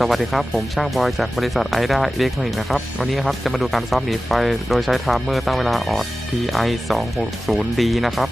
สวัสดีครับ ผมช่างบอยจากบริษัทไอด้าอิเล็กทรอนิกส์นะครับ วันนี้ครับจะมาดูการซ้อมหนีไฟโดยใช้ไทม์เมอร์ตั้งเวลาออด TI 2 6 0 D นะครับ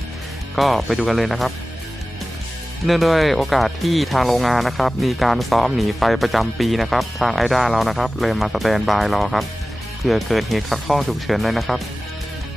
ก็ไปดูกันเลยนะครับ เนื่องด้วยโอกาสที่ทางโรงงานนะครับ มีการซ้อมหนีไฟประจำปีนะครับ ทางไอด้าเรานะครับ เลยมาสแตนบายรอครับเผื่อเกิดเหตุขัดข้องฉุกเฉินเลยนะครับ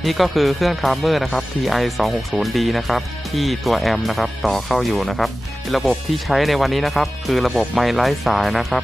นี่ก็คือเครื่องไทม์เมอร์นะครับ TI 2 6 0 D นะครับที่ตัวแอมนะครับต่อเข้าอยู่นะครับ ระบบที่ใช้ในวันนี้นะครับ คือระบบไมค์ไร้สายนะครับ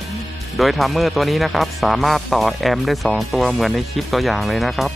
โดยทัมเมอร์ตัวนี้นะครับ สามารถต่อแอมป์ได้ 2 ตัวเหมือนในคลิปตัวอย่างเลยนะครับ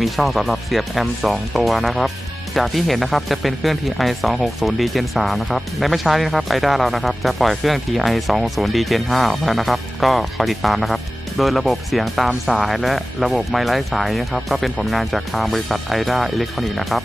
มีช่องสำหรับเสียบแอมป์2ตัวนะครับจากที่เห็นนะครับจะเป็นเครื่อง TI 260D Gen 3นะครับในไม่ช้านี้นะครับไอด้าเรานะครับจะปล่อยเครื่อง TI 260D Gen 5ออกมานะครับ ก็คอยติดตามนะครับ โดยระบบเสียงตามสายและระบบไมค์ไร้สายนะครับก็เป็นผลงานจากทางบริษัทไอด้าอิเล็กทรอนิกส์นะครับ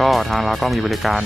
ก็ทางเราก็มีบริการ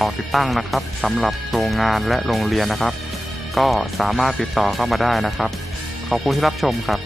ออกติดตั้งนะครับสำหรับโรงงานและโรงเรียนนะครับ ก็สามารถติดต่อเข้ามาได้นะครับ ขอบคุณที่รับชมครับ